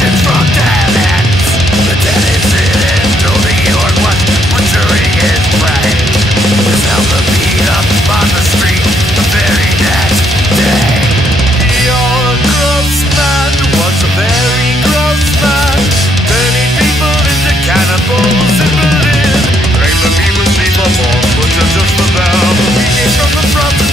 Resurrection from death